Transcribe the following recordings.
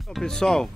Então, pessoal,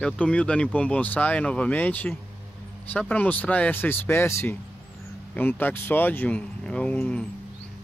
é o Tomil da Bonsai novamente. Só para mostrar essa espécie, é um taxodium, é um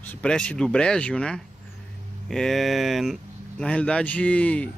cipreste do brejo, né? É, na realidade,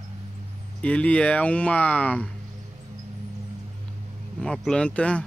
ele é uma uma planta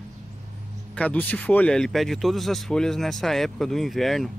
caducifolha, ele perde todas as folhas nessa época do inverno.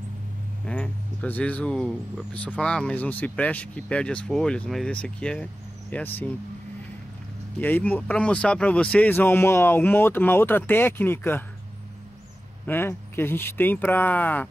Né? Muitas vezes o, a pessoa fala, ah, mas um cipreste que perde as folhas, mas esse aqui é, é assim. E aí para mostrar para vocês uma, alguma outra, uma outra técnica né, que a gente tem para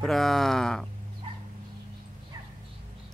para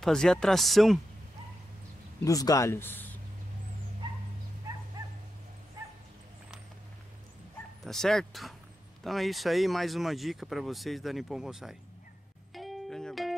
fazer a tração dos galhos. Tá certo? Então é isso aí, mais uma dica para vocês da Nippon Bonsai. Grande abraço.